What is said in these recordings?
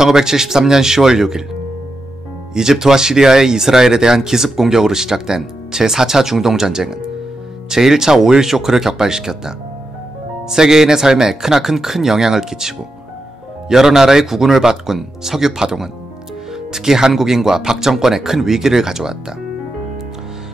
1973년 10월 6일 이집트와 시리아의 이스라엘에 대한 기습 공격으로 시작된 제4차 중동 전쟁은 제1차 오일 쇼크를 격발시켰다. 세계인의 삶에 크나큰 큰 영향을 끼치고 여러 나라의 구군을 바꾼 석유 파동은 특히 한국인과 박정권에 큰 위기를 가져왔다.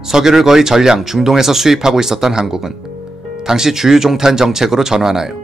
석유를 거의 전량 중동에서 수입하고 있었던 한국은 당시 주유종탄 정책으로 전환하여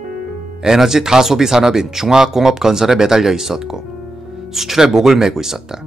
에너지 다소비 산업인 중화학공업 건설에 매달려 있었고 수출에 목을 메고 있었다.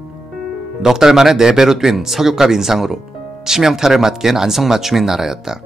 넉 달 만에 4배로 뛴 석유값 인상으로 치명타를 맞기엔 안성맞춤인 나라였다.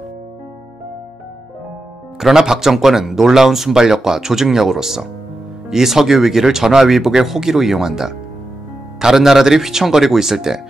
그러나 박 정권은 놀라운 순발력과 조직력으로서 이 석유 위기를 전화위복의 호기로 이용한다. 다른 나라들이 휘청거리고 있을 때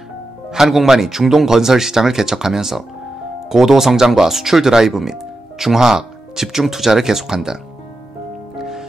한국만이 중동 건설 시장을 개척하면서 고도 성장과 수출 드라이브 및 중화학, 집중 투자를 계속한다.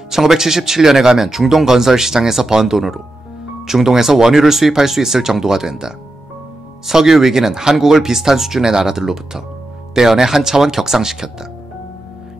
1977년에 가면 중동 건설 시장에서 번 돈으로 중동에서 원유를 수입할 수 있을 정도가 된다. 석유 위기는 한국을 비슷한 수준의 나라들로부터 떼어내 한 차원 격상시켰다.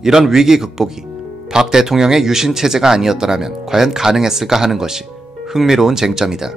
이런 위기 극복이 박 대통령의 유신 체제가 아니었더라면 과연 가능했을까 하는 것이 흥미로운 쟁점이다.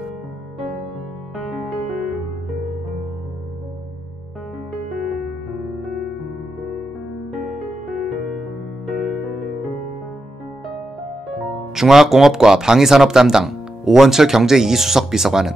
중화공업과 방위산업 담당 오원철 경제 이수석 비서관은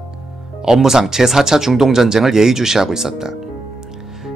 업무상 제4차 중동전쟁을 예의주시하고 있었다.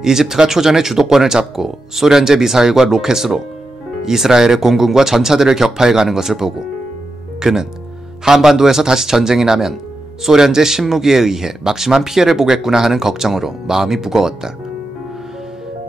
이집트가 초전에 주도권을 잡고 소련제 미사일과 로켓으로 이스라엘의 공군과 전차들을 격파해 가는 것을 보고 그는 한반도에서 다시 전쟁이 나면 소련제 신무기에 의해 막심한 피해를 보겠구나 하는 걱정으로 마음이 무거웠다.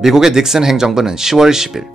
미국의 닉슨 행정부는 10월 10일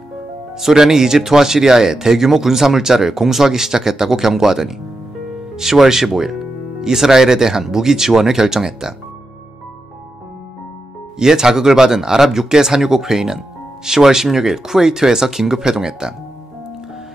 소련이 이집트와 시리아에 대규모 군사물자를 공수하기 시작했다고 경고하더니 10월 15일 이스라엘에 대한 무기 지원을 결정했다. 이에 자극을 받은 아랍 6개 산유국 회의는 10월 16일 쿠웨이트에서 긴급 회동했다.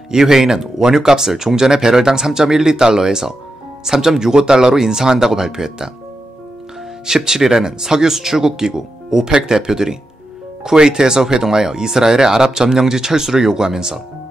이 회의는 원유값을 종전의 배럴당 3.12달러에서 3.65달러로 인상한다고 발표했다. 17일에는 석유 수출국 기구 오펙 대표들이 쿠웨이트에서 회동하여 이스라엘의 아랍 점령지 철수를 요구하면서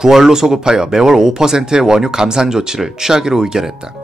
9월로 소급하여 매월 5%의 원유 감산 조치를 취하기로 의결했다.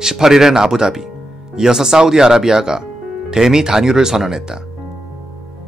18일엔 아부다비, 이어서 사우디아라비아가 대미 단유를 선언했다.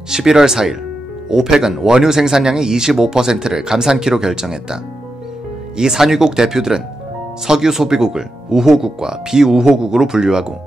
11월 4일 오펙은 원유 생산량의 25%를 감산키로 결정했다. 이 산유국 대표들은 석유 소비국을 우호국과 비우호국으로 분류하고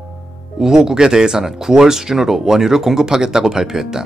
우호국에 대해서는 9월 수준으로 원유를 공급하겠다고 발표했다.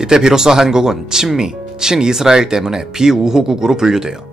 이때 비로소 한국은 친미, 친이스라엘 때문에 비우호국으로 분류되어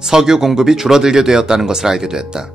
석유 공급이 줄어들게 되었다는 것을 알게 됐다.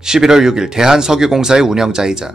11월 6일 대한석유공사의 운영자이자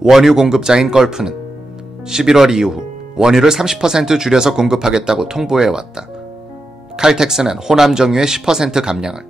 원유 공급자인 걸프는 11월 이후 원유를 30% 줄여서 공급하겠다고 통보해왔다. 칼텍스는 호남 정유의 10% 감량을,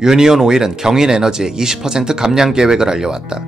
유니온 오일은 경인 에너지에 20% 감량 계획을 알려왔다.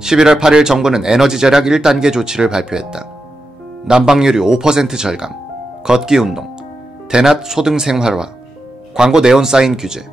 11월 8일 정부는 에너지 절약 1단계 조치를 발표했다. 난방률이 5% 절감, 걷기 운동, 대낮 소등 생활화, 광고 네온 사인 규제,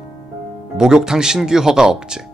목욕탕 신규 허가 억제,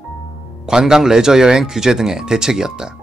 관광 레저 여행 규제 등의 대책이었다.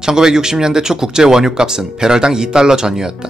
1960년대 초 국제 원유값은 배럴당 2달러 전유였다.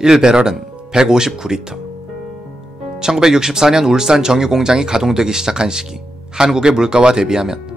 1배럴은 159리터. 1964년 울산 정유공장이 가동되기 시작한 시기 한국의 물가와 대비하면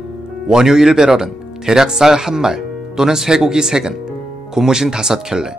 원유 1배럴은 대략 쌀 한 말 또는 쇠고기 3근, 고무신 5켤레,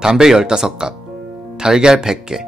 담배 15갑, 달걀 100개,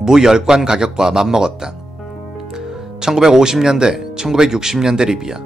무 10관 가격과 맞먹었다. 1950년대, 1960년대 리비아,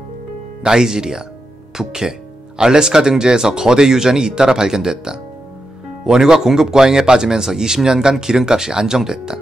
나이지리아, 북해, 알래스카 등지에서 거대 유전이 잇따라 발견됐다. 원유가 공급 과잉에 빠지면서 20년간 기름값이 안정됐다.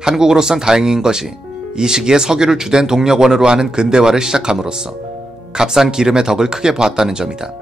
한국으로선 다행인 것이 이 시기에 석유를 주된 동력원으로 하는 근대화를 시작함으로써 값싼 기름의 덕을 크게 보았다는 점이다.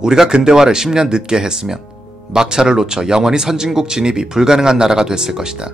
우리가 근대화를 10년 늦게 했으면 막차를 놓쳐 영원히 선진국 진입이 불가능한 나라가 됐을 것이다.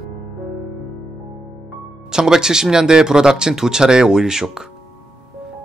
1970년대에 불어닥친 두 차례의 오일 쇼크.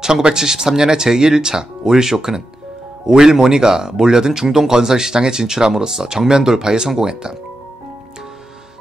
1973년의 제1차 오일 쇼크는 오일 머니가 몰려든 중동 건설 시장에 진출함으로써 정면 돌파에 성공했다.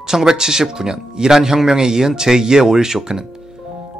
1979년 이란 혁명에 이은 제2의 오일 쇼크는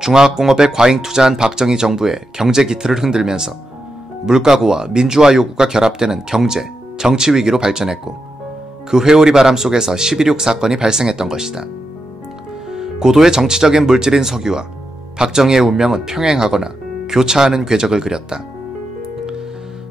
중화학공업에 과잉 투자한 박정희 정부의 경제 기틀을 흔들면서 물가고와 민주화 요구가 결합되는 경제, 정치 위기로 발전했고 그 회오리 바람 속에서 11.6 사건이 발생했던 것이다. 고도의 정치적인 물질인 석유와 박정희의 운명은 평행하거나 교차하는 궤적을 그렸다.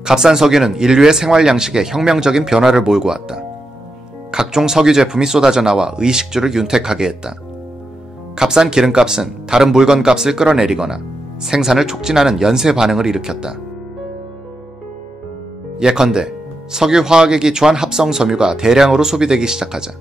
값싼 석유는 인류의 생활 양식에 혁명적인 변화를 몰고 왔다. 각종 석유 제품이 쏟아져 나와 의식주를 윤택하게 했다. 값싼 기름값은 다른 물건 값을 끌어내리거나 생산을 촉진하는 연쇄 반응을 일으켰다. 예컨대 석유 화학에 기초한 합성 섬유가 대량으로 소비되기 시작하자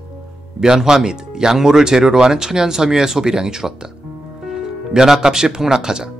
면화 및 약물을 재료로 하는 천연 섬유의 소비량이 줄었다. 면화값이 폭락하자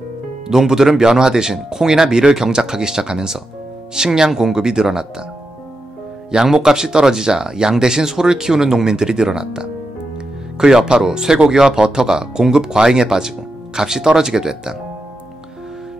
농부들은 면화 대신 콩이나 밀을 경작하기 시작하면서 식량 공급이 늘어났다. 양목값이 떨어지자 양 대신 소를 키우는 농민들이 늘어났다. 그 여파로 쇠고기와 버터가 공급 과잉에 빠지고 값이 떨어지게 됐다.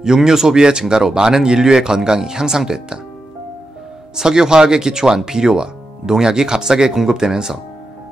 육류 소비의 증가로 많은 인류의 건강이 향상됐다. 석유화학에 기초한 비료와 농약이 값싸게 공급되면서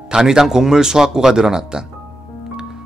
단위당 곡물 수확구가 늘어났다.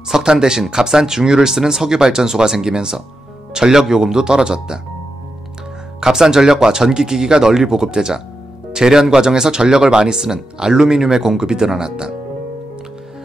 석탄 대신 값싼 중유를 쓰는 석유 발전소가 생기면서 전력 요금도 떨어졌다. 값싼 전력과 전기기기가 널리 보급되자 재련 과정에서 전력을 많이 쓰는 알루미늄의 공급이 늘어났다.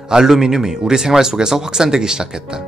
알루미늄이 우리 생활 속에서 확산되기 시작했다.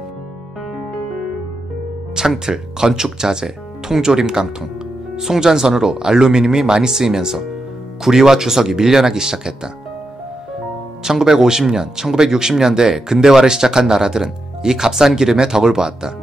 창틀, 건축 자재, 통조림 깡통, 송전선으로 알루미늄이 많이 쓰이면서 구리와 주석이 밀려나기 시작했다. 1950년, 1960년대에 근대화를 시작한 나라들은 이 값싼 기름의 덕을 보았다.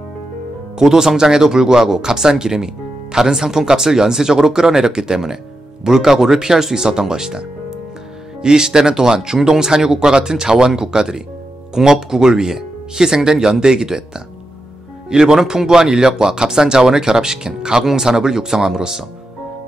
고도 성장에도 불구하고 값싼 기름이 다른 상품값을 연쇄적으로 끌어내렸기 때문에 물가고를 피할 수 있었던 것이다. 이 시대는 또한 중동 산유국과 같은 자원 국가들이 공업국을 위해 희생된 연대이기도 했다. 일본은 풍부한 인력과 값싼 자원을 결합시킨 가공산업을 육성함으로써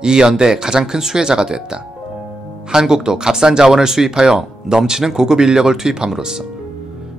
이 연대의 가장 큰 수혜자가 됐다. 한국도 값싼 자원을 수입하여 넘치는 고급 인력을 투입함으로써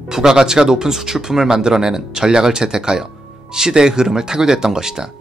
부가가치가 높은 수출품을 만들어내는 전략을 채택하여 시대의 흐름을 타교됐던 것이다.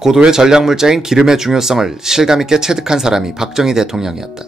고도의 전략물자인 기름의 중요성을 실감있게 체득한 사람이 박정희 대통령이었다.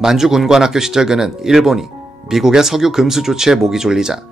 만주 군관학교 시절 그는 일본이 미국의 석유 금수 조치에 목이 졸리자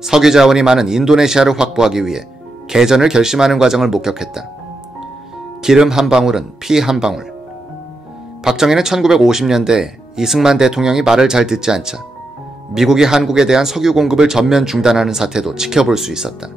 석유 자원이 많은 인도네시아를 확보하기 위해 개전을 결심하는 과정을 목격했다. 기름 한 방울은 피 한 방울. 박정희는 1950년대에 이승만 대통령이 말을 잘 듣지 않자 미국이 한국에 대한 석유 공급을 전면 중단하는 사태도 지켜볼 수 있었다.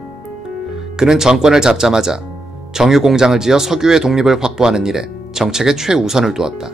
그는 정권을 잡자마자 정유 공장을 지어 석유의 독립을 확보하는 일에 정책의 최우선을 두었다.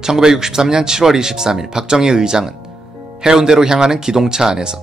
1963년 7월 23일 박정희 의장은 해운대로 향하는 기동차 안에서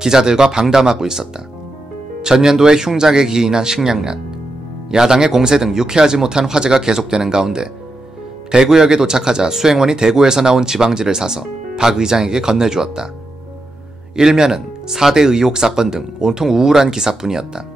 기자들과 방담하고 있었다. 전년도에 흉작에 기인한 식량난, 야당의 공세 등 유쾌하지 못한 화제가 계속되는 가운데 대구역에 도착하자 수행원이 대구에서 나온 지방지를 사서 박 의장에게 건네주었다. 일면은 4대 의혹 사건 등 온통 우울한 기사뿐이었다.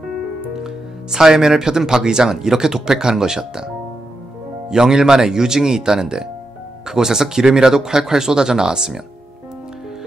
사회면을 펴든 박 의장은 이렇게 독백하는 것이었다. 영일 만에 유징이 있다는데 그곳에서 기름이라도 콸콸 쏟아져 나왔으면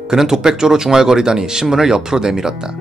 그는 독백조로 중얼거리더니 신문을 옆으로 내밀었다.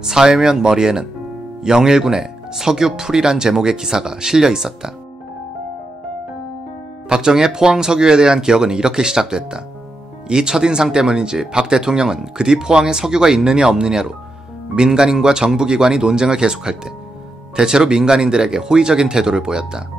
사회면 머리에는 영일군의 석유풀이란 제목의 기사가 실려 있었다. 박정희의 포항 석유에 대한 기억은 이렇게 시작됐다. 이 첫인상 때문인지 박 대통령은 그 뒤 포항에 석유가 있느냐 없느냐로 민간인과 정부기관이 논쟁을 계속할 때 대체로 민간인들에게 호의적인 태도를 보였다.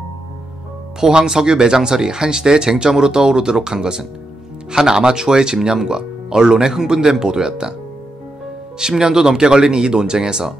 포항 석유 매장설이 한 시대의 쟁점으로 떠오르도록 한 것은 한 아마추어의 집념과 언론의 흥분된 보도였다. 10년도 넘게 걸린 이 논쟁에서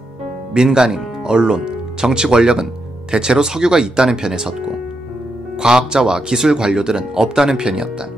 민간인, 언론, 정치 권력은 대체로 석유가 있다는 편에 섰고 과학자와 기술 관료들은 없다는 편이었다.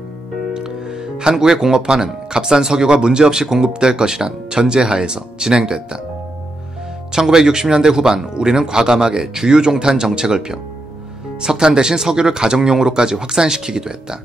한국의 공업화는 값싼 석유가 문제없이 공급될 것이란 전제하에서 진행됐다. 1960년대 후반 우리는 과감하게 주유종탄 정책을 펴 석탄 대신 석유를 가정용으로까지 확산시키기도 했다.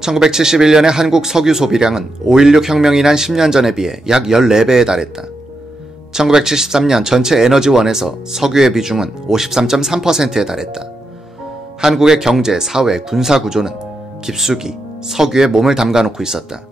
1971년의 한국 석유 소비량은 5.16 혁명이 난 10년 전에 비해 약 14배에 달했다. 1973년 전체 에너지원에서 석유의 비중은 53.3%에 달했다. 한국의 경제, 사회, 군사 구조는 깊숙이 석유에 몸을 담가놓고 있었다.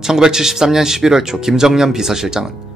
1973년 11월 초 김정년 비서실장은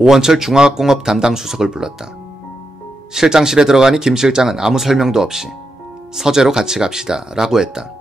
오원철 중화학공업 담당 수석을 불렀다. 실장실에 들어가니 김 실장은 아무 설명도 없이 서재로 같이 갑시다 라고 했다.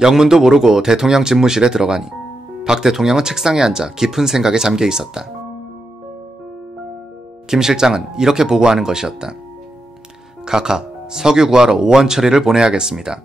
영문도 모르고 대통령 집무실에 들어가니 박 대통령은 책상에 앉아 깊은 생각에 잠겨 있었다. 김 실장은 이렇게 보고하는 것이었다. 카카, 석유 구하러 오원철이를 보내야겠습니다.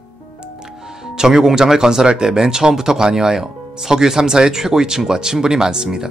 정유 공장을 건설할 때 맨 처음부터 관여하여 석유 3사의 최고위층과 친분이 많습니다.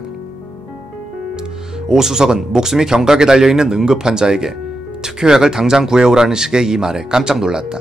오 수석은 목숨이 경각에 달려있는 응급 환자에게 특효약을 당장 구해오라는 식의 이 말에 깜짝 놀랐다.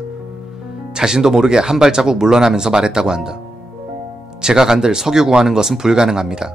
자신도 모르게 한 발자국 물러나면서 말했다고 한다. 제가 간들 석유 구하는 것은 불가능합니다.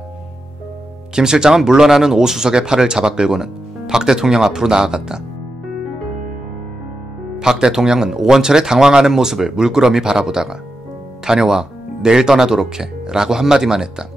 김 실장은 물러나는 오 수석의 팔을 잡아 끌고는 박 대통령 앞으로 나아갔다. 박 대통령은 오원철의 당황하는 모습을 물끄러미 바라보다가 다녀와 내일 떠나도록 해 라고 한마디만 했다.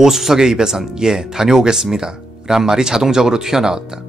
오 수석의 입에선 예 다녀오겠습니다 란 말이 자동적으로 튀어나왔다.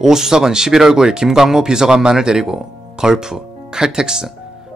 오 수석은 11월 9일 김광모 비서관만을 데리고 걸프, 칼텍스,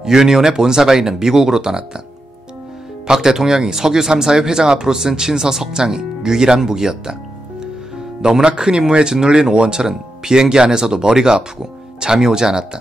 유니온의 본사가 있는 미국으로 떠났다. 박 대통령이 석유 3사의 회장 앞으로 쓴 친서 석장이 유일한 무기였다. 너무나 큰 임무에 짓눌린 오원철은 비행기 안에서도 머리가 아프고 잠이 오지 않았다.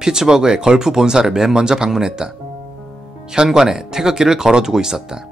피츠버그의 걸프 본사를 맨 먼저 방문했다. 현관에 태극기를 걸어두고 있었다.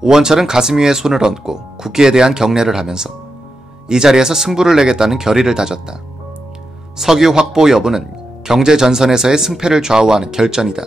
오원철은 가슴 위에 손을 얹고 국기에 대한 경례를 하면서 이 자리에서 승부를 내겠다는 결의를 다졌다. 석유 확보 여부는 경제 전선에서의 승패를 좌우하는 결전이다.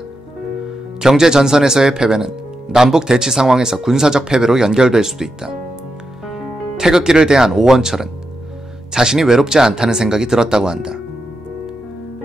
경제 전선에서의 패배는 남북 대치 상황에서 군사적 패배로 연결될 수도 있다. 태극기를 대한 오원철은 자신이 외롭지 않다는 생각이 들었다고 한다.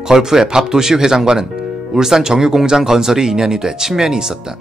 걸프의 밥 도시 회장과는 울산 정유공장 건설이 인연이 돼 친면이 있었다.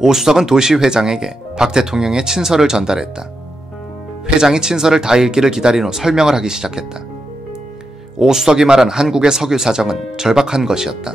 오수석은 도시 회장에게 박 대통령의 친서를 전달했다. 회장이 친서를 다 읽기를 기다린 후 설명을 하기 시작했다. 오수석이 말한 한국의 석유 사정은 절박한 것이었다.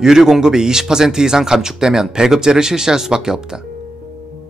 유류 공급이 20% 이상 감축되면 배급제를 실시할 수밖에 없다.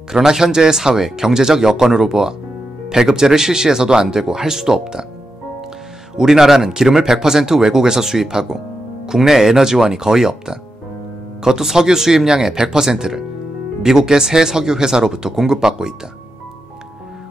그러나 현재의 사회, 경제적 여건으로 보아 배급제를 실시해서도 안 되고 할 수도 없다. 우리나라는 기름을 100% 외국에서 수입하고 국내 에너지원이 거의 없다. 그것도 석유 수입량의 100%를 미국계 새 석유 회사로부터 공급받고 있다.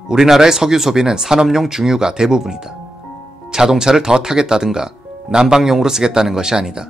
우리나라의 석유 소비는 산업용 중유가 대부분이다. 자동차를 더 타겠다든가 난방용으로 쓰겠다는 것이 아니다.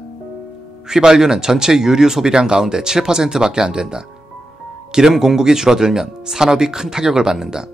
휘발유는 전체 유류 소비량 가운데 7%밖에 안 된다. 기름 공급이 줄어들면 산업이 큰 타격을 받는다.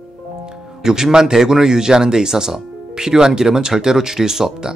60만 대군을 유지하는 데 있어서 필요한 기름은 절대로 줄일 수 없다.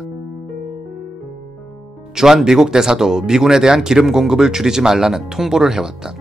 주한 미국 대사도 미군에 대한 기름 공급을 줄이지 말라는 통보를 해왔다.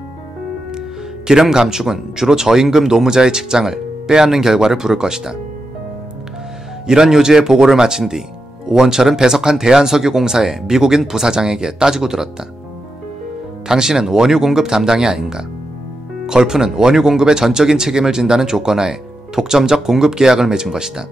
기름 감축은 주로 저임금 노무자의 직장을 빼앗는 결과를 부를 것이다. 이런 요지의 보고를 마친 뒤 오원철은 배석한 대한석유공사의 미국인 부사장에게 따지고 들었다. 당신은 원유 공급 담당이 아닌가? 걸프는 원유 공급의 전적인 책임을 진다는 조건하에 독점적 공급 계약을 맺은 것이다.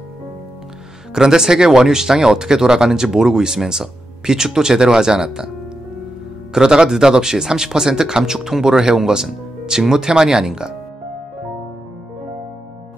그런데 세계 원유 시장이 어떻게 돌아가는지 모르고 있으면서 비축도 제대로 하지 않았다. 그러다가 느닷없이 30% 감축 통보를 해온 것은 직무 태만이 아닌가.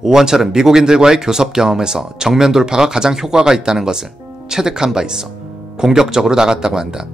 오원철은 미국인들과의 교섭 경험에서 정면 돌파가 가장 효과가 있다는 것을 체득한 바 있어 공격적으로 나갔다고 한다.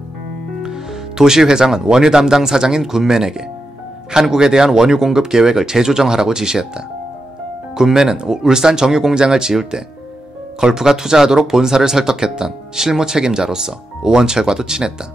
도시 회장은 원유 담당 사장인 군맨에게 한국에 대한 원유 공급 계획을 재조정하라고 지시했다. 군맨은 울산 정유 공장을 지을 때 걸프가 투자하도록 본사를 설득했던 실무 책임자로서 오원철과도 친했다.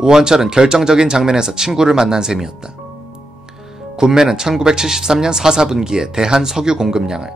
오원철은 결정적인 장면에서 친구를 만난 셈이었다. 군매는 1973년 4 4분기에 대한 석유 공급량을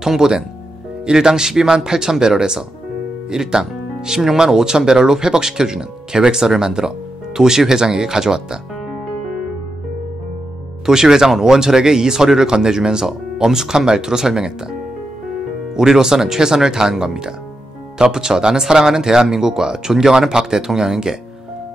통보된 1당 12만 8천 배럴에서 1당 16만 5천 배럴로 회복시켜주는 계획서를 만들어 도시 회장에게 가져왔다. 도시 회장은 오원철에게 이 서류를 건네주면서 엄숙한 말투로 설명했다. 우리로서는 최선을 다한 겁니다. 덧붙여 나는 사랑하는 대한민국과 존경하는 박 대통령에게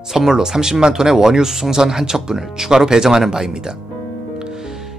선물로 30만 톤의 원유 수송선 한 척분을 추가로 배정하는 바입니다.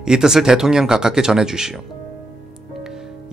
이 뜻을 대통령 각하께 전해주시오.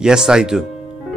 Yes, I do.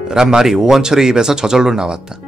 란 말이 오원철의 입에서 저절로 나왔다.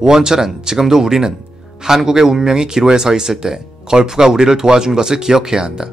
오원철은 지금도 우리는 한국의 운명이 기로에 서 있을 때 걸프가 우리를 도와준 것을 기억해야 한다.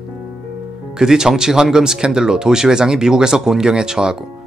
그 뒤 정치 헌금 스캔들로 도시 회장이 미국에서 곤경에 처하고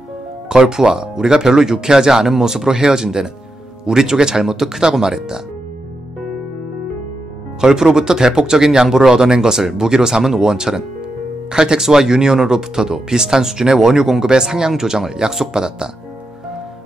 걸프와 우리가 별로 유쾌하지 않은 모습으로 헤어진 데는 우리 쪽의 잘못도 크다고 말했다. 걸프로부터 대폭적인 양보를 얻어낸 것을 무기로 삼은 오원철은 칼텍스와 유니온으로부터도 비슷한 수준의 원유 공급의 상향 조정을 약속받았다.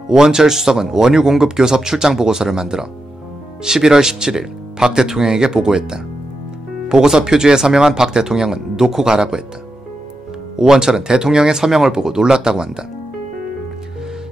오원철 수석은 원유 공급 교섭 출장 보고서를 만들어 11월 17일 박 대통령에게 보고했다. 보고서 표지에 서명한 박 대통령은 놓고 가라고 했다. 오원철은 대통령의 서명을 보고 놀랐다고 한다.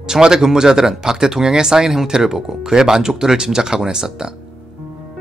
청와대 근무자들은 박 대통령의 사인 형태를 보고 그의 만족도를 짐작하곤 했었다.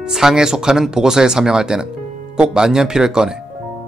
상에 속하는 보고서에 서명할 때는 꼭 만년필을 꺼내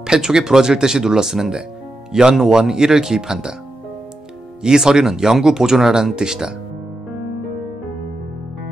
펜촉이 부러질 듯이 눌러 쓰는데 연원일을 기입한다. 이 서류는 영구 보존하라는 뜻이다.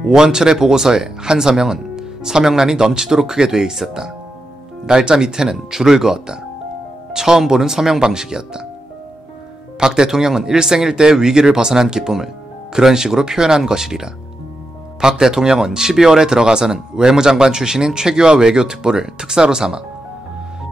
오원철의 보고서에 한 서명은 서명란이 넘치도록 크게 되어 있었다. 날짜 밑에는 줄을 그었다. 처음 보는 서명 방식이었다. 박 대통령은 일생일대의 위기를 벗어난 기쁨을 그런 식으로 표현한 것이리라. 박 대통령은 12월에 들어가서는 외무장관 출신인 최규화 외교특보를 특사로 삼아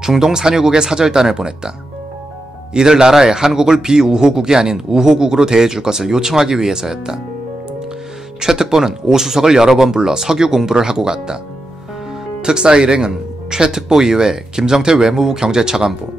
중동 산유국의 사절단을 보냈다. 이들 나라에 한국을 비우호국이 아닌 우호국으로 대해줄 것을 요청하기 위해서였다. 최 특보는 오수석을 여러 번 불러 석유 공부를 하고 갔다. 특사 일행은 최 특보 이외에 김정태 외무부 경제차관부,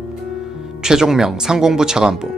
최종명 상공부 차관부,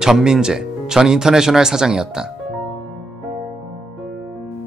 전민재 전 인터내셔널 사장이었다.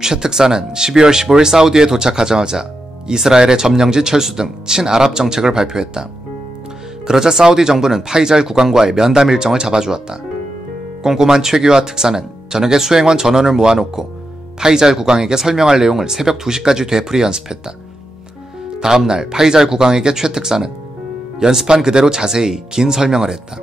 최 특사는 12월 15일 사우디에 도착하자마자 이스라엘의 점령지 철수 등 친아랍 정책을 발표했다. 그러자 사우디 정부는 파이잘 국왕과의 면담 일정을 잡아주었다. 꼼꼼한 최규하 특사는 저녁에 수행원 전원을 모아놓고 파이잘 국왕에게 설명할 내용을 새벽 2시까지 되풀이 연습했다. 다음날 파이잘 국왕에게 최 특사는 연습한 그대로 자세히 긴 설명을 했다.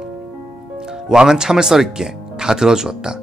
왕은 참을 썰있게 다 들어주었다.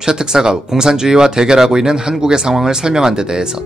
최 특사가 공산주의와 대결하고 있는 한국의 상황을 설명한 데 대해서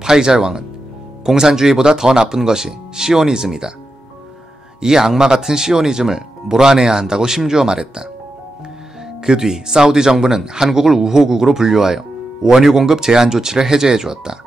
파이잘 왕은 공산주의보다 더 나쁜 것이 시오니즘이다. 이 악마 같은 시오니즘을 몰아내야 한다고 심주어 말했다. 그 뒤 사우디 정부는 한국을 우호국으로 분류하여 원유 공급 제한 조치를 해제해 주었다.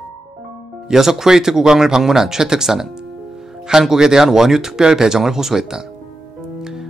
이어서 쿠웨이트 국왕을 방문한 최 특사는 한국에 대한 원유 특별 배정을 호소했다.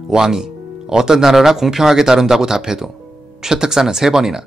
왕이 어떤 나라나 공평하게 다룬다고 답해도 최 특사는 세 번이나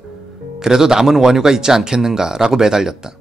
그래도 남은 원유가 있지 않겠는가 라고 매달렸다.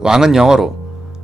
왕은 영어로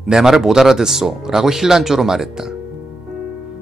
내 말을 못 알아듣소 라고 힐란조로 말했다.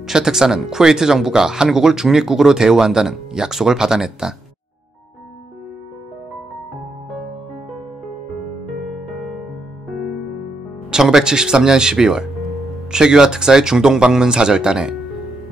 최 특사는 쿠웨이트 정부가 한국을 중립국으로 대우한다는 약속을 받아냈다. (1973년 12월) 최규하 특사의 중동 방문 사절단에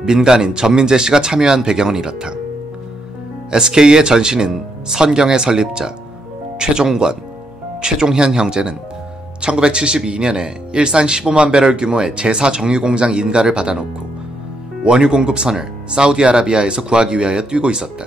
민간인 전민재 씨가 참여한 배경은 이렇다. SK의 전신인 선경의 설립자 최종권, 최종현 형제는 1972년에 일산 15만 배럴 규모의 제사 정유공장 인가를 받아놓고 원유 공급선을 사우디아라비아에서 구하기 위하여 뛰고 있었다.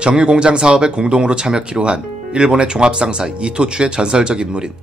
정유공장 사업에 공동으로 참여키로 한 일본의 종합상사 이토추의 전설적 인물인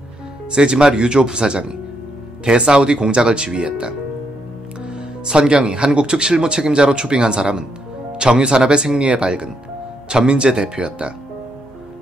세지마 류조 부사장이 대사우디 공작을 지휘했다. 선경이 한국 측 실무 책임자로 초빙한 사람은 정유산업의 생리에 밝은 전민재 대표였다.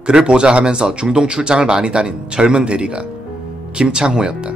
그를 보자 하면서 중동 출장을 많이 다닌 젊은 대리가 김창호였다.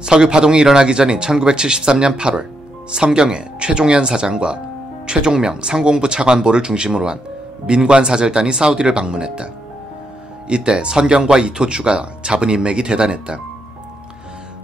석유 파동이 일어나기 전인 1973년 8월 성경의 최종현 사장과 최종명 상공부 차관보를 중심으로 한 민관 사절단이 사우디를 방문했다. 이때 선경과 이토추가 잡은 인맥이 대단했다.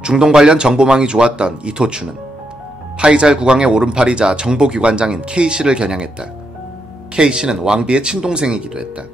중동 관련 정보망이 좋았던 이토추는 파이잘 국왕의 오른팔이자 정보기관장인 K씨를 겨냥했다. K씨는 왕비의 친동생이기도 했다.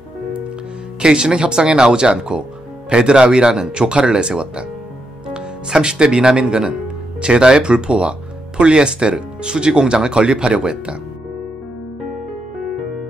K씨는 협상에 나오지 않고 베드라위라는 조카를 내세웠다. 30대 미남인 그는 제다의 불포와 폴리에스테르, 수지 공장을 건립하려고 했다.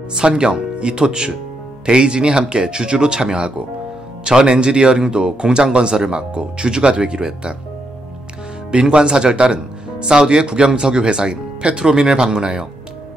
선경, 이토추, 데이진이 함께 주주로 참여하고 전 엔지니어링도 공장 건설을 맡고 주주가 되기로 했다. 민관 사절단은 사우디의 국영석유 회사인 페트로민을 방문하여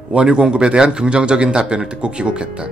원유 공급에 대한 긍정적인 답변을 듣고 귀국했다.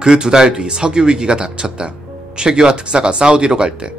그 두 달 뒤 석유 위기가 닥쳤다. 최규화 특사가 사우디로 갈 때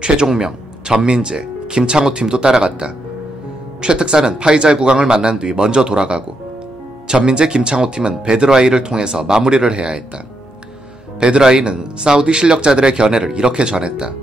최종명, 전민재, 김창호 팀도 따라갔다. 최 특사는 파이잘 국왕을 만난 뒤 먼저 돌아가고 전민재 김창호 팀은 베드라이를 통해서 마무리를 해야 했다. 베드라이는 사우디 실력자들의 견해를 이렇게 전했다.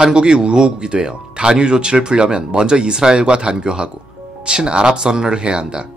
한국이 우호국이 되어 단유 조치를 풀려면 먼저 이스라엘과 단교하고 친아랍 선언을 해야 한다.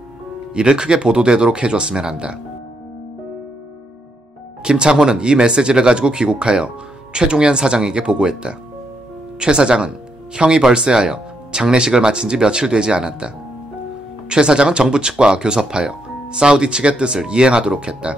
이를 크게 보도되도록 해줬으면 한다. 김창호는 이 메시지를 가지고 귀국하여 최종현 사장에게 보고했다. 최 사장은 형이 벌새하여 장례식을 마친 지 며칠 되지 않았다. 최 사장은 정부 측과 교섭하여 사우디 측의 뜻을 이행하도록 했다.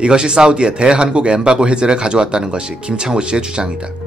이것이 사우디의 대한국 엠바고 해제를 가져왔다는 것이 김창호 씨의 주장이다.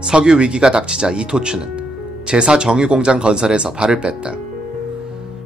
석유 위기가 닥치자 이토추는 제4 정유공장 건설에서 발을 뺐다.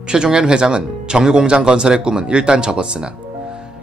최종현 회장은 정유공장 건설의 꿈은 일단 접었으나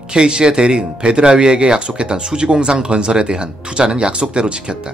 K씨의 대리인 베드라위에게 약속했던 수지공장 건설에 대한 투자는 약속대로 지켰다.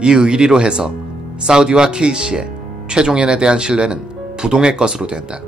이 의리로 해서 사우디와 K씨의 최종현에 대한 신뢰는 부동의 것으로 된다.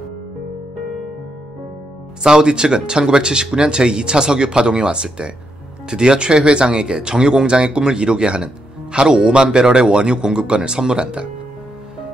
사우디 측은 1979년 제2차 석유 파동이 왔을 때 드디어 최 회장에게 정유공장의 꿈을 이루게 하는 하루 5만 배럴의 원유 공급권을 선물한다.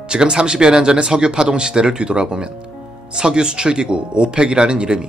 지금 30여 년 전의 석유 파동 시대를 뒤돌아보면 석유 수출기구 오펙이라는 이름이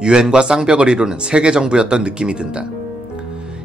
유엔과 쌍벽을 이루는 세계 정부였던 느낌이 든다.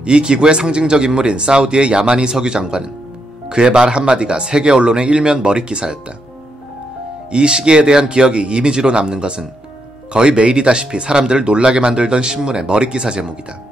이 기구의 상징적 인물인 사우디의 야마니 석유 장관은 그의 말 한마디가 세계 언론의 일면 머릿 기사였다. 이 시기에 대한 기억이 이미지로 남는 것은 거의 매일이다시피 사람들을 놀라게 만들던 신문의 머릿 기사 제목이다.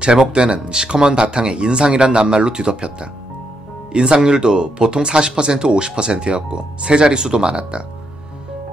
제목되는 시커먼 바탕에 인상이란 낱말로 뒤덮였다. 인상률도 보통 40% 50%였고 세 자릿수도 많았다.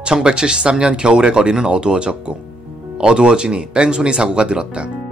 1973년 겨울의 거리는 어두워졌고 어두워지니 뺑소니 사고가 늘었다.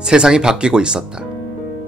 세상이 바뀌고 있었다.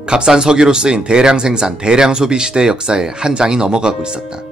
값싼 석유로 쓰인 대량 생산, 대량 소비 시대 역사에 한 장이 넘어가고 있었다.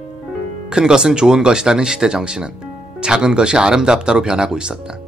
큰 것은 좋은 것이라는 시대 정신은 작은 것이 아름답다로 변하고 있었다.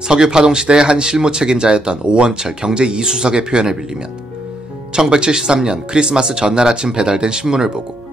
석유 파동 시대의 한 실무 책임자였던 오원철 경제 이수석의 표현을 빌리면 1973년 크리스마스 전날 아침 배달된 신문을 보고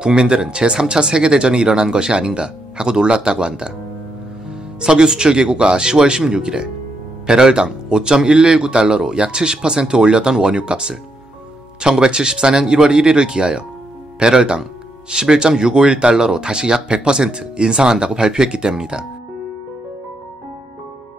국민들은 제3차 세계대전이 일어난 것이 아닌가 하고 놀랐다고 한다. 석유 수출기구가 10월 16일에 배럴당 5.119달러로 약 70% 올렸던 원유값을 1974년 1월 1일을 기하여 배럴당 11.651달러로 다시 약 100% 인상한다고 발표했기 때문이다.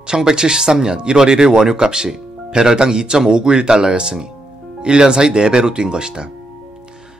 1973년 1월 1일 원유값이 배럴당 2.591달러였으니 1년 사이 4배로 뛴 것이다.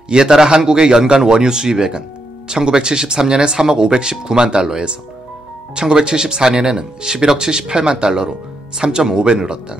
이에 따라 한국의 연간 원유 수입액은 1973년에 3억 519만 달러에서 1974년에는 11억 78만 달러로 3.5배 늘었다.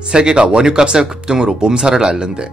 세계가 원유값의 급등으로 몸살을 앓는데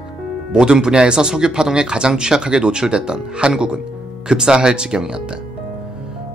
모든 분야에서 석유 파동에 가장 취약하게 노출됐던 한국은 급사할 지경이었다.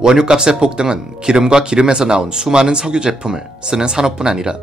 원유값의 폭등은 기름과 기름에서 나온 수많은 석유 제품을 쓰는 산업뿐 아니라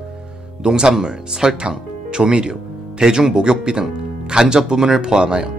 농산물, 설탕, 조미료, 대중 목욕비 등 간접 부문을 포함하여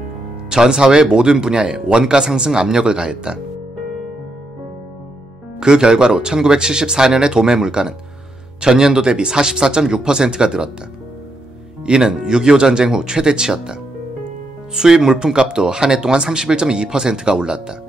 전 사회의 모든 분야에 원가 상승 압력을 가했다. 그 결과로 1974년의 도매 물가는 전년도 대비 44.6%가 늘었다. 이는 6.25 전쟁 후 최대치였다. 수입 물품값도 한 해 동안 31.2%가 올랐다.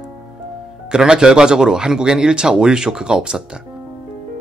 그러나 결과적으로 한국엔 1차 오일 쇼크가 없었다.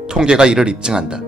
통계가 이를 입증한다.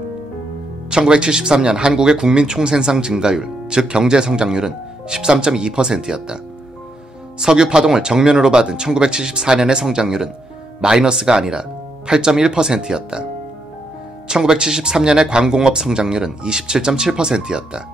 1973년 한국의 국민 총생산 증가율, 즉 경제 성장률은 13.2%였다. 석유 파동을 정면으로 받은 1974년의 성장률은 마이너스가 아니라 8.1%였다. 1973년의 광공업 성장률은 27.7%였다.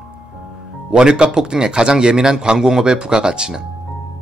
원유값 폭등에 가장 예민한 광공업의 부가가치는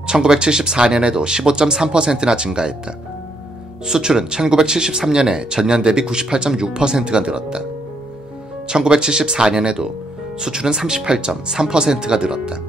1974년에도 15.3%나 증가했다. 수출은 1973년에 전년 대비 98.6%가 늘었다. 1974년에도 수출은 38.3%가 늘었다.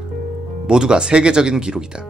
모두가 세계적인 기록이다.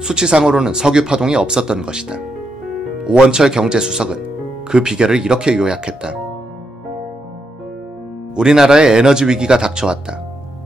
수치상으로는 석유 파동이 없었던 것이다. 오원철 경제수석은 그 비결을 이렇게 요약했다. 우리나라에 에너지 위기가 닥쳐왔다.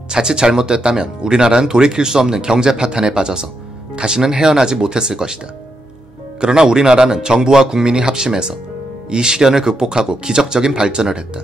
자칫 잘못됐다면 우리나라는 돌이킬 수 없는 경제 파탄에 빠져서 다시는 헤어나지 못했을 것이다. 그러나 우리나라는 정부와 국민이 합심해서 이 시련을 극복하고 기적적인 발전을 했다.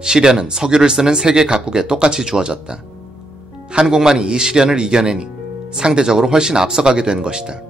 시련은 석유를 쓰는 세계 각국에 똑같이 주어졌다. 한국만이 이 시련을 이겨내니 상대적으로 훨씬 앞서가게 된 것이다.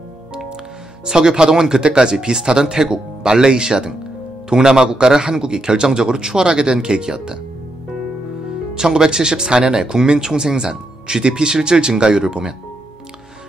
석유 파동은 그때까지 비슷하던 태국, 말레이시아 등 동남아 국가를 한국이 결정적으로 추월하게 된 계기였다. 1974년에 국민 총생산 GDP 실질 증가율을 보면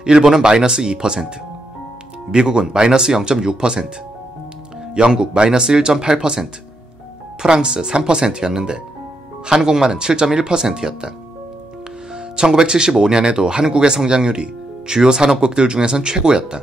일본은 마이너스 2%, 미국은 마이너스 0.6%, 영국 마이너스 1.8%, 프랑스 3%였는데 한국만은 7.1%였다. 1975년에도 한국의 성장률이 주요 산업국들 중에선 최고였다.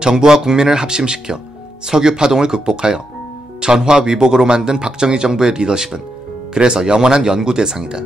정부와 국민을 합심시켜 석유 파동을 극복하여 전화 위복으로 만든 박정희 정부의 리더십은 그래서 영원한 연구 대상이다.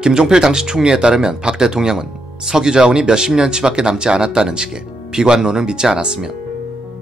김종필 당시 총리에 따르면 박 대통령은 석유 자원이 몇십 년치밖에 남지 않았다는 식의 비관론을 믿지 않았으며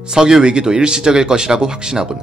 석유 위기도 일시적일 것이라고 확신하고는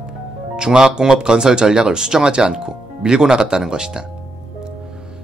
중화학공업 건설 전략을 수정하지 않고 밀고 나갔다는 것이다.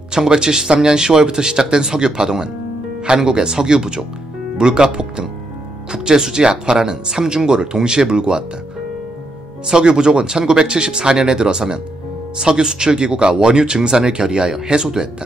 1973년 10월부터 시작된 석유 파동은 한국의 석유 부족, 물가 폭등, 국제수지 악화라는 3중고를 동시에 물고 왔다. 석유 부족은 1974년에 들어서면 석유 수출기구가 원유 증산을 결의하여 해소됐다.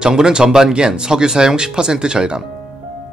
정부는 전반기엔 석유 사용 10% 절감,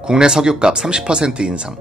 국내 석유값 30% 인상,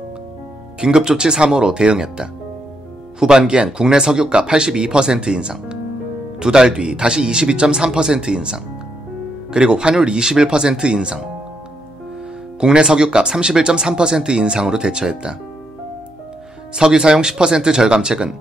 긴급조치 3호로 대응했다. 후반기엔 국내 석유가 82% 인상, 두 달 뒤 다시 22.3% 인상, 그리고 환율 21% 인상, 국내 석유값 31.3% 인상으로 대처했다. 석유 사용 10% 절감책은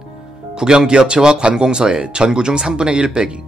국영기업체와 관공서의 전구 중 3분의 1 빼기,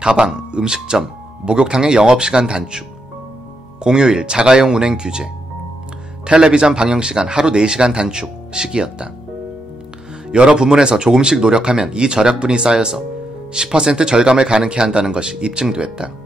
다방, 음식점, 목욕탕의 영업시간 단축, 공휴일 자가용 운행 규제, 텔레비전 방영시간 하루 4시간 단축 시기였다. 여러 부문에서 조금씩 노력하면 이 절약분이 쌓여서 10% 절감을 가능케 한다는 것이 입증됐다.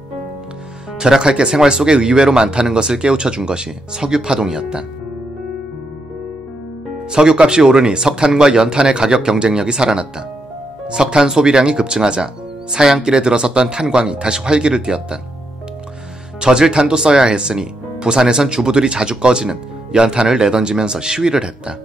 절약할 게 생활 속에 의외로 많다는 것을 깨우쳐 준 것이 석유 파동이었다. 석유값이 오르니 석탄과 연탄의 가격 경쟁력이 살아났다. 석탄 소비량이 급증하자 사양길에 들어섰던 탄광이 다시 활기를 띠었다. 저질탄도 써야 했으니 부산에선 주부들이 자주 꺼지는 연탄을 내던지면서 시위를 했다.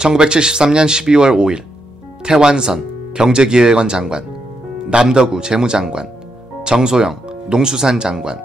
1973년 12월 5일 태완선 경제기획원 장관, 남덕우 재무장관, 정소영 농수산 장관,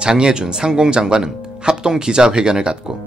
장예준 상공장관은 합동 기자회견을 갖고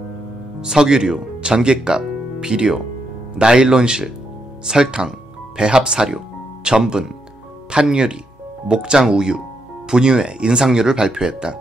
석유류, 전기값, 비료, 나일론실, 설탕, 배합사료, 전분, 판유리, 목장 우유, 분유의 인상률을 발표했다.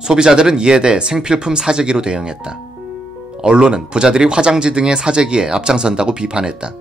소비자들은 이에 대해 생필품 사재기로 대응했다. 언론은 부자들이 화장지 등의 사재기에 앞장선다고 비판했다.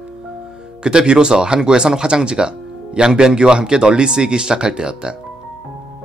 그때 비로소 한국에선 화장지가 양변기와 함께 널리 쓰이기 시작할 때였다.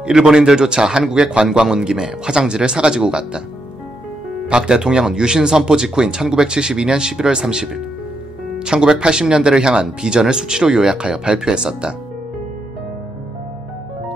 일본인들조차 한국에 관광 온 김에 화장지를 사가지고 갔다. 박 대통령은 유신 선포 직후인 1972년 11월 30일 1980년대를 향한 비전을 수치로 요약하여 발표했었다.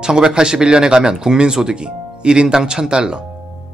1981년에 가면 국민소득이 1인당 1000달러,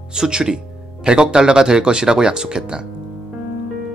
수출이 100억 달러가 될 것이라고 약속했다.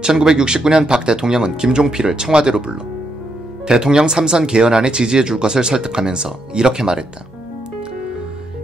1969년 박 대통령은 김종필을 청와대로 불러 대통령 3선 개헌안에 지지해 줄 것을 설득하면서 이렇게 말했다.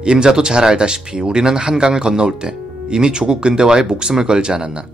임자도 잘 알다시피 우리는 한강을 건너올 때 이미 조국 근대와의 목숨을 걸지 않았나.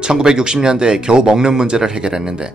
1960년대에 겨우 먹는 문제를 해결했는데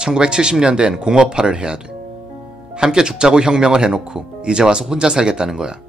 1970년대엔 공업화를 해야 돼. 함께 죽자고 혁명을 해놓고 이제 와서 혼자 살겠다는 거야.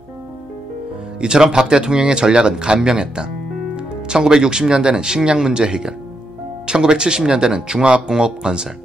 이처럼 박 대통령의 전략은 간명했다. 1960년대는 식량 문제 해결, 1970년대는 중화학공업 건설.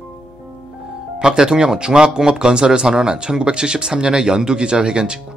박 대통령은 중화학공업 건설을 선언한 1973년의 연두기자회견 직후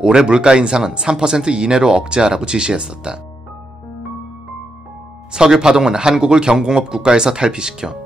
올해 물가 인상은 3% 이내로 억제하라고 지시했었다. 석유 파동은 한국을 경공업 국가에서 탈피시켜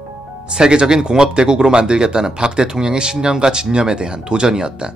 세계적인 공업대국으로 만들겠다는 박 대통령의 신념과 진념에 대한 도전이었다.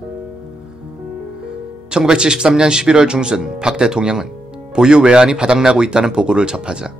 1973년 11월 중순 박 대통령은 보유 외환이 바닥나고 있다는 보고를 접하자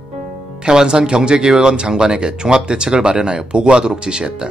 태완선 경제기획원 장관에게 종합대책을 마련하여 보고하도록 지시했다.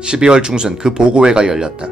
12월 중순 그 보고회가 열렸다.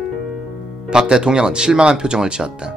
박 대통령은 실망한 표정을 지었다.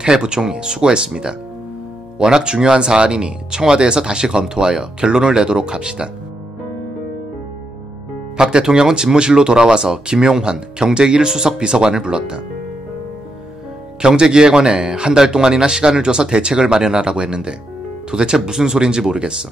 태 부총리 수고했습니다. 워낙 중요한 사안이니 청와대에서 다시 검토하여 결론을 내도록 합시다. 박 대통령은 집무실로 돌아와서 김용환 경제1 수석 비서관을 불렀다. 경제기획원에 한 달 동안이나 시간을 줘서 대책을 마련하라고 했는데 도대체 무슨 소린지 모르겠어.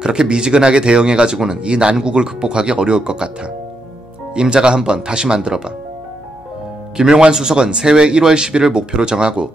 그렇게 미지근하게 대응해가지고는 이 난국을 극복하기 어려울 것 같아. 임자가 한번 다시 만들어봐. 김용환 수석은 새해 1월 10일을 목표로 정하고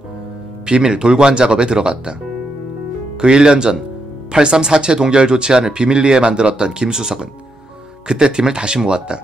비밀 돌관 작업에 들어갔다. 그 1년 전 834채 동결 조치안을 비밀리에 만들었던 김 수석은 그때 팀을 다시 모았다.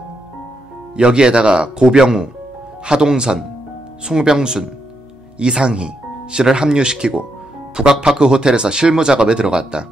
여기에다가 고병우, 하동선, 송병순, 이상희 씨를 합류시키고 북악파크 호텔에서 실무 작업에 들어갔다.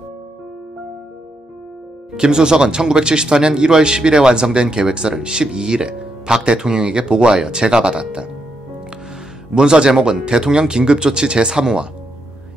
김수석은 1974년 1월 10일에 완성된 계획서를 12일에 박 대통령에게 보고하여 제가 받았다. 문서 제목은 대통령 긴급조치 제3호와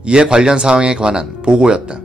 이에 관련 사항에 관한 보고였다.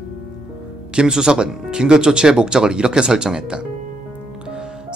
김 수석은 긴급 조치의 목적을 이렇게 설정했다.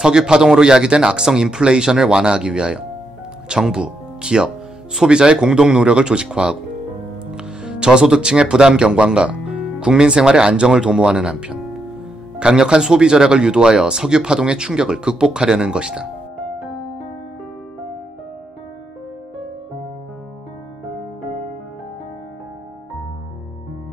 석유 파동으로 야기된 악성 인플레이션을 완화하기 위하여 정부, 기업, 소비자의 공동 노력을 조직화하고 저소득층의 부담 경감과 국민 생활의 안정을 도모하는 한편 강력한 소비 절약을 유도하여 석유 파동의 충격을 극복하려는 것이다.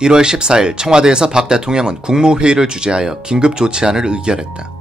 1월 14일 청와대에서 박 대통령은 국무회의를 주재하여 긴급 조치안을 의결했다.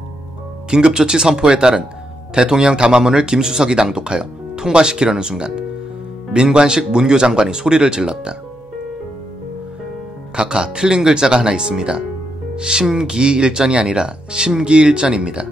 긴급 조치 선포에 따른 대통령 담화문을 김수석이 낭독하여 통과시키려는 순간 민관식 문교 장관이 소리를 질렀다. 각하 틀린 글자가 하나 있습니다. 심기일전이 아니라 심기일전입니다.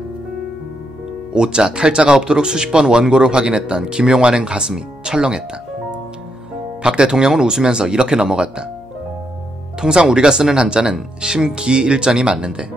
오자 탈자가 없도록 수십 번 원고를 확인했던 김용환의 가슴이 철렁했다. 박 대통령은 웃으면서 이렇게 넘어갔다. 통상 우리가 쓰는 한자는 심기일전이 맞는데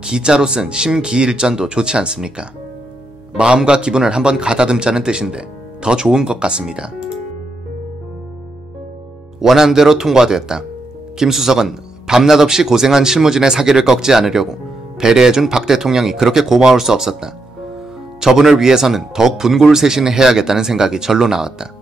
기자로 쓴 심기일전도 좋지 않습니까? 마음과 기분을 한번 가다듬자는 뜻인데 더 좋은 것 같습니다. 원한 대로 통과되었다. 김수석은 밤낮 없이 고생한 실무진의 사기를 꺾지 않으려고 배려해준 박 대통령이 그렇게 고마울 수 없었다. 저분을 위해서는 더욱 분골쇄신을 해야겠다는 생각이 절로 나왔다.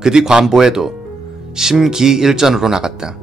그 뒤 관보에도 심기일전으로 나갔다.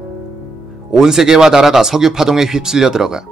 온 세계와 나라가 석유 파동에 휩쓸려 들어가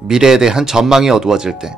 미래에 대한 전망이 어두워질 때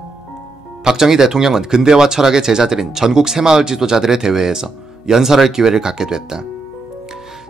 박정희 대통령은 근대화 철학의 제자들인 전국 새마을 지도자들의 대회에서 연설할 기회를 갖게 됐다.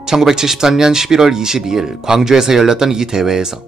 1973년 11월 22일 광주에서 열렸던 이 대회에서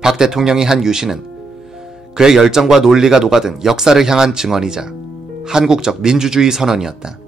박 대통령이 한 유시는 그의 열정과 논리가 녹아든 역사를 향한 증언이자 한국적 민주주의 선언이었다.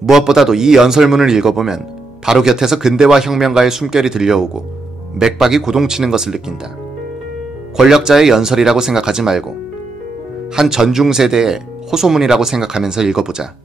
무엇보다도 이 연설문을 읽어보면 바로 곁에서 근대화 혁명가의 숨결이 들려오고 맥박이 고동치는 것을 느낀다. 권력자의 연설이라고 생각하지 말고 한 전중세대의 호소문이라고 생각하면서 읽어보자.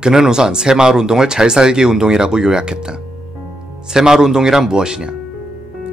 그는 우선 새마을 운동을 잘 살기 운동이라고 요약했다. 새마을 운동이란 무엇이냐?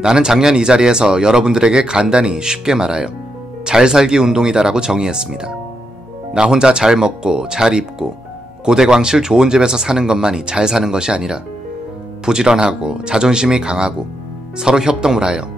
나는 작년 이 자리에서 여러분들에게 간단히 쉽게 말하여 잘 살기 운동이다라고 정의했습니다. 나 혼자 잘 먹고 잘 입고 고대광실 좋은 집에서 사는 것만이 잘 사는 것이 아니라 부지런하고 자존심이 강하고 서로 협동을 하여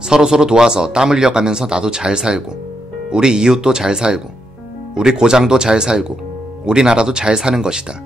서로 서로 도와서 땀 흘려가면서 나도 잘 살고 우리 이웃도 잘 살고 우리 고장도 잘 살고 우리나라도 잘 사는 것이다.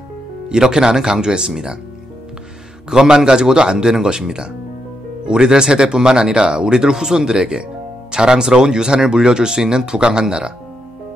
이렇게 나는 강조했습니다. 그것만 가지고도 안 되는 것입니다. 우리들 세대뿐만 아니라 우리들 후손들에게 자랑스러운 유산을 물려줄 수 있는 부강한 나라,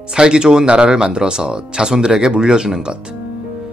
살기 좋은 나라를 만들어서 자손들에게 물려주는 것.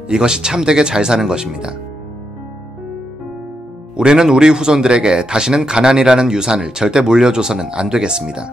이것이 참되게 잘 사는 것입니다. 우리는 우리 후손들에게 다시는 가난이라는 유산을 절대 물려줘서는 안 되겠습니다.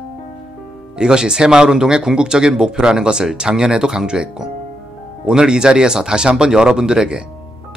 이것이 새마을운동의 궁극적인 목표라는 것을 작년에도 강조했고, 오늘 이 자리에서 다시 한번 여러분들에게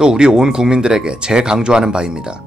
또 우리 온 국민들에게 재강조하는 바입니다.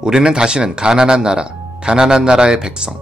우리는 다시는 가난한 나라, 가난한 나라의 백성,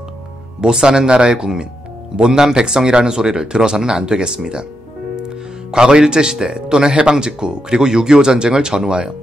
못 사는 나라의 국민, 못난 백성이라는 소리를 들어서는 안 되겠습니다. 과거 일제시대 또는 해방 직후 그리고 6.25 전쟁을 전후하여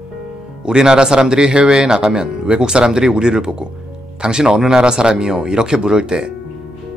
우리나라 사람들이 해외에 나가면 외국 사람들이 우리를 보고 당신 어느 나라 사람이요? 이렇게 물을 때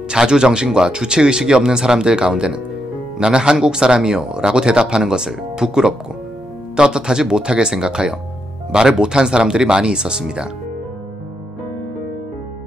자주 정신과 주체의식이 없는 사람들 가운데는 나는 한국 사람이요 라고 대답하는 것을 부끄럽고 떳떳하지 못하게 생각하여 말을 못한 사람들이 많이 있었습니다.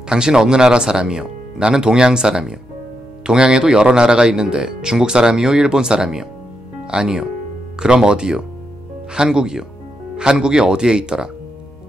당신 어느 나라 사람이요? 나는 동양 사람이요. 동양에도 여러 나라가 있는데 중국 사람이요? 일본 사람이요? 아니요. 그럼 어디요? 한국이요. 한국이 어디에 있더라.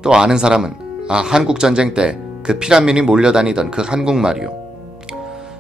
또 아는 사람은 아 한국 전쟁 때 그 피란민이 몰려다니던 그 한국말이요.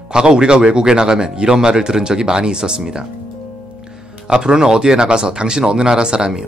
과거 우리가 외국에 나가면 이런 말을 들은 적이 많이 있었습니다. 앞으로는 어디에 나가서 당신 어느 나라 사람이요.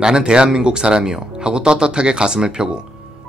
나는 대한민국 사람이요. 하고 떳떳하게 가슴을 펴고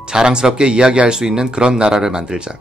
자랑스럽게 이야기할 수 있는 그런 나라를 만들자.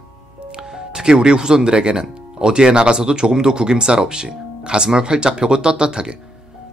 특히 우리 후손들에게는 어디에 나가서도 조금도 구김살 없이 가슴을 활짝 펴고 떳떳하게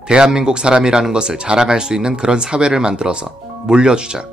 대한민국 사람이라는 것을 자랑할 수 있는 그런 사회를 만들어서 물려주자.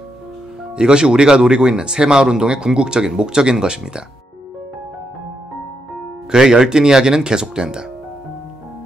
이것이 우리가 노리고 있는 새마을 운동의 궁극적인 목적인 것입니다. 그의 열띤 이야기는 계속된다.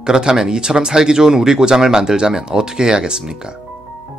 그렇다면 이처럼 살기 좋은 우리 고장을 만들자면 어떻게 해야겠습니까?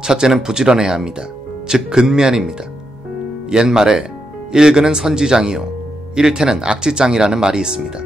첫째는 부지런해야 합니다. 즉 근면입니다. 옛말에 일근은 선지장이요 일태는 악지장이라는 말이 있습니다.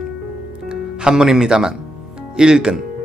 한문입니다만 일근,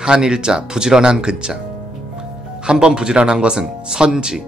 한일자, 부지런한 근자. 한 번 부지런한 것은 선지,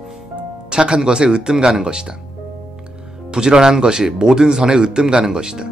착한 것에 으뜸 가는 것이다. 부지런한 것이 모든 선에 으뜸 가는 것이다.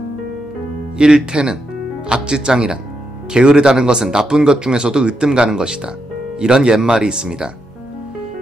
일태는 악지장이란 게으르다는 것은 나쁜 것 중에서도 으뜸 가는 것이다. 이런 옛말이 있습니다.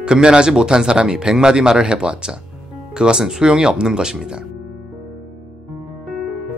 근면하지 못한 사람이 백마디 말을 해보았자 그것은 소용이 없는 것입니다.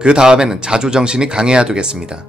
그 다음에는 자주정신이 강해야 되겠습니다.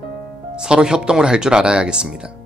서로 협동을 할 줄 알아야겠습니다.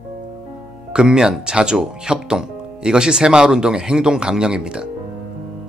근면, 자조, 협동, 이것이 새마을운동의 행동 강령입니다.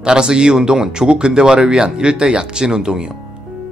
따라서 이 운동은 조국 근대화를 위한 일대 약진 운동이요.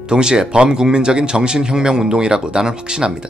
동시에 범국민적인 정신혁명 운동이라고 나는 확신합니다.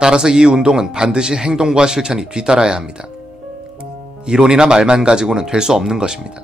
따라서 이 운동은 반드시 행동과 실천이 뒤따라야 합니다. 이론이나 말만 가지고는 될 수 없는 것입니다.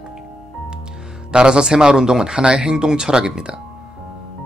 따라서 새마을 운동은 하나의 행동 철학입니다.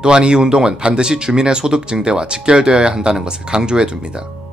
또한 이 운동은 반드시 주민의 소득 증대와 직결되어야 한다는 것을 강조해 둡니다.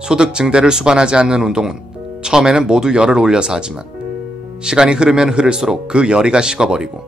소득 증대를 수반하지 않는 운동은 처음에는 모두 열을 올려서 하지만 시간이 흐르면 흐를수록 그 열의가 식어버리고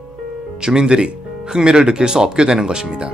주민들이 흥미를 느낄 수 없게 되는 것입니다.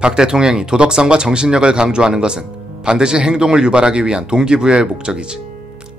박 대통령이 도덕성과 정신력을 강조하는 것은 반드시 행동을 유발하기 위한 동기부여의 목적이지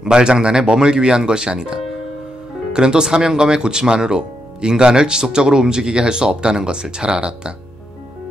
말장난에 머물기 위한 것이 아니다. 그는 또 사명감의 고침만으로 인간을 지속적으로 움직이게 할 수 없다는 것을 잘 알았다.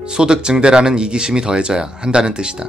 소득 증대라는 이기심이 더해져야 한다는 뜻이다.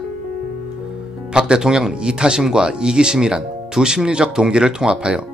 박 대통령은 이타심과 이기심이란 두 심리적 동기를 통합하여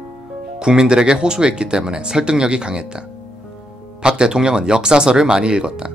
국민들에게 호소했기 때문에 설득력이 강했다. 박 대통령은 역사서를 많이 읽었다.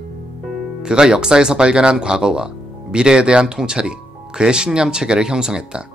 그가 역사에서 발견한 과거와 미래에 대한 통찰이 그의 신념 체계를 형성했다.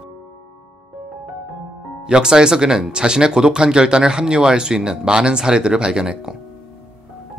역사에서 그는 자신의 고독한 결단을 합리화할 수 있는 많은 사례들을 발견했고,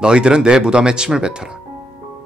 너희들은 내 무덤에 침을 뱉어라.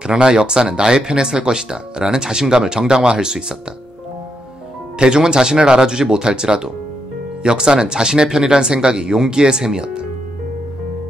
그러나 역사는 나의 편에 설 것이다. 라는 자신감을 정당화할 수 있었다. 대중은 자신을 알아주지 못할지라도 역사는 자신의 편이란 생각이 용기의 셈이었다.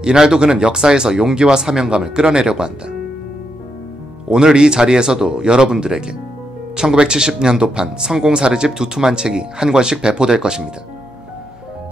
이날도 그는 역사에서 용기와 사명감을 끌어내려고 한다. 오늘 이 자리에서도 여러분들에게 1970년도판 성공사례집 두툼한 책이 한 권씩 배포될 것입니다.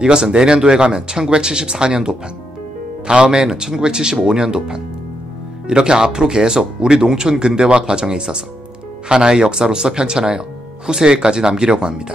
이것은 내년도에 가면 1974년도판, 다음해에는 1975년도판, 이렇게 앞으로 계속 우리 농촌 근대화 과정에 있어서 하나의 역사로서 편찬하여 후세에까지 남기려고 합니다.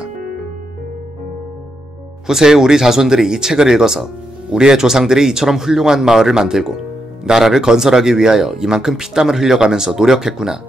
후세의 우리 자손들이 이 책을 읽어서 우리의 조상들이 이처럼 훌륭한 마을을 만들고 나라를 건설하기 위하여 이만큼 피땀을 흘려가면서 노력했구나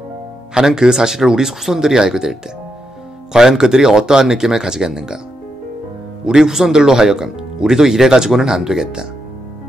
하는 그 사실을 우리 후손들이 알게 될 때 과연 그들이 어떠한 느낌을 가지겠는가? 우리 후손들로 하여금 우리도 이래 가지고는 안 되겠다.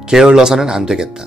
게을러서는 안 되겠다.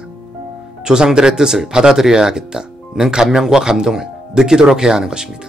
조상들의 뜻을 받아들여야겠다. 는 감명과 감동을 느끼도록 해야 하는 것입니다.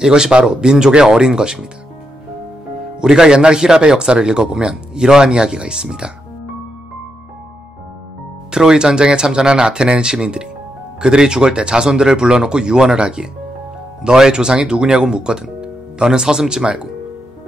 이것이 바로 민족의 어린 것입니다. 우리가 옛날 히랍의 역사를 읽어보면 이러한 이야기가 있습니다. 트로이 전쟁에 참전한 아테네 시민들이 그들이 죽을 때 자손들을 불러놓고 유언을 하기에 너의 조상이 누구냐고 묻거든 너는 서슴지 말고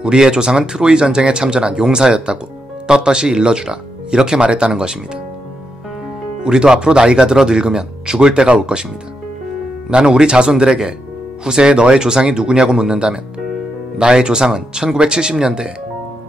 우리의 조상은 트로이 전쟁에 참전한 용사였다고 떳떳이 일러주라. 이렇게 말했다는 것입니다. 우리도 앞으로 나이가 들어 늙으면 죽을 때가 올 것입니다. 나는 우리 자손들에게 후세에 너의 조상이 누구냐고 묻는다면 나의 조상은 1970년대에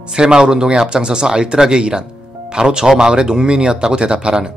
새마을 운동에 앞장서서 알뜰하게 일한 바로 저 마을의 농민이었다고 대답하라는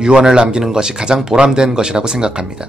유언을 남기는 것이 가장 보람된 것이라고 생각합니다.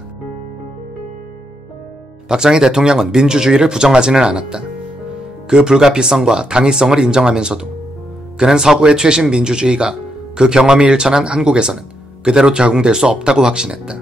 박정희 대통령은 민주주의를 부정하지는 않았다. 그 불가피성과 당위성을 인정하면서도 그는 서구의 최신 민주주의가 그 경험이 일천한 한국에서는 그대로 적용될 수 없다고 확신했다.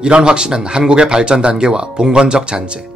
이런 확신은 한국의 발전 단계와 봉건적 잔재,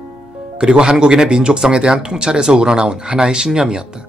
그리고 한국인의 민족성에 대한 통찰에서 우러나온 하나의 신념이었다.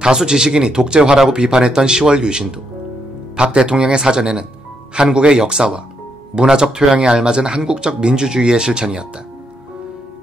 다수 지식인이 독재화라고 비판했던 10월 유신도 박 대통령의 사전에는 한국의 역사와 문화적 토양에 알맞은 한국적 민주주의의 실천이었다.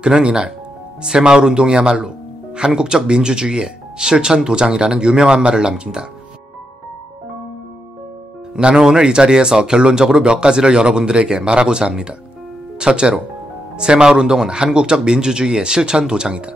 그는 이날 새마을 운동이야말로 한국적 민주주의의 실천 도장이라는 유명한 말을 남긴다. 나는 오늘 이 자리에서 결론적으로 몇 가지를 여러분들에게 말하고자 합니다. 첫째로, 새마을 운동은 한국적 민주주의의 실천 도장이다.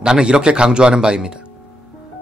나는 이렇게 강조하는 바입니다.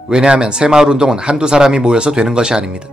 왜냐하면 새마을 운동은 한두 사람이 모여서 되는 것이 아닙니다.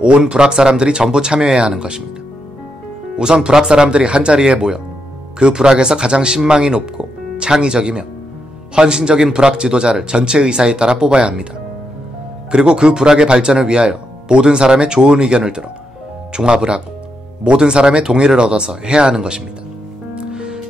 온 불악 사람들이 전부 참여해야 하는 것입니다. 우선 불악 사람들이 한자리에 모여 그 불악에서 가장 신망이 높고 창의적이며 헌신적인 불악 지도자를 전체 의사에 따라 뽑아야 합니다. 그리고 그 불악의 발전을 위하여 모든 사람의 좋은 의견을 들어 종합을 하고 모든 사람의 동의를 얻어서 해야 하는 것입니다.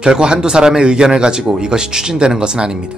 결코 한두 사람의 의견을 가지고 이것이 추진되는 것은 아닙니다.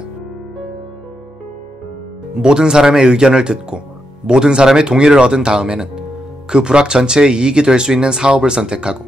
모든 사람의 의견을 듣고 모든 사람의 동의를 얻은 다음에는 그 불악 전체의 이익이 될 수 있는 사업을 선택하고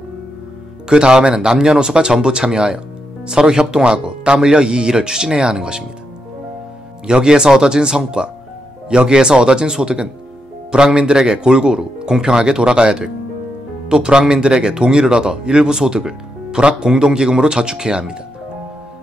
그 다음에는 남녀노소가 전부 참여하여 서로 협동하고 땀 흘려 이 일을 추진해야 하는 것입니다. 여기에서 얻어진 성과, 여기에서 얻어진 소득은 불황민들에게 골고루 공평하게 돌아가야 되고 또 불황민들에게 동의를 얻어 일부 소득을 불황 공동기금으로 저축해야 합니다.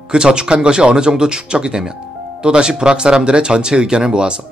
그 저축한 것이 어느 정도 축적이 되면 또다시 불황 사람들의 전체 의견을 모아서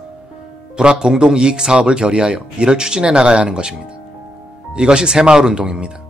불황 공동이익 사업을 결의하여 이를 추진해 나가야 하는 것입니다. 이것이 새마을 운동입니다.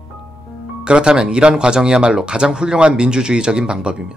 그렇다면 이런 과정이야말로 가장 훌륭한 민주주의적인 방법이며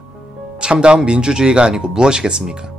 참다운 민주주의가 아니고 무엇이겠습니까?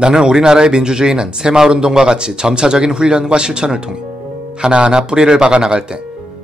나는 우리나라의 민주주의는 새마을운동과 같이 점차적인 훈련과 실천을 통해 하나하나 뿌리를 박아 나갈 때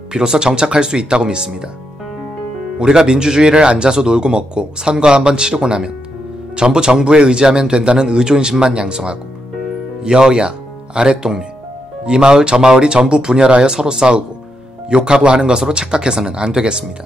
비로소 정착할 수 있다고 믿습니다. 우리가 민주주의를 앉아서 놀고 먹고 선거 한번 치르고 나면 전부 정부에 의지하면 된다는 의존심만 양성하고 여야, 아랫동네, 이 마을 저 마을이 전부 분열하여 서로 싸우고 욕하고 하는 것으로 착각해서는 안 되겠습니다.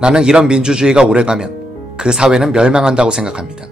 나는 이런 민주주의가 오래가면 그 사회는 멸망한다고 생각합니다.